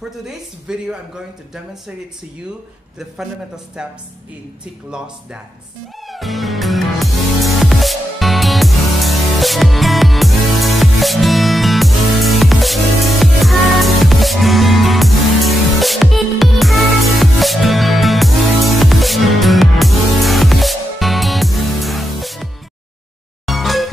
For today's video, I'm going to demonstrate to you the fundamental steps in Tick Loss Dance.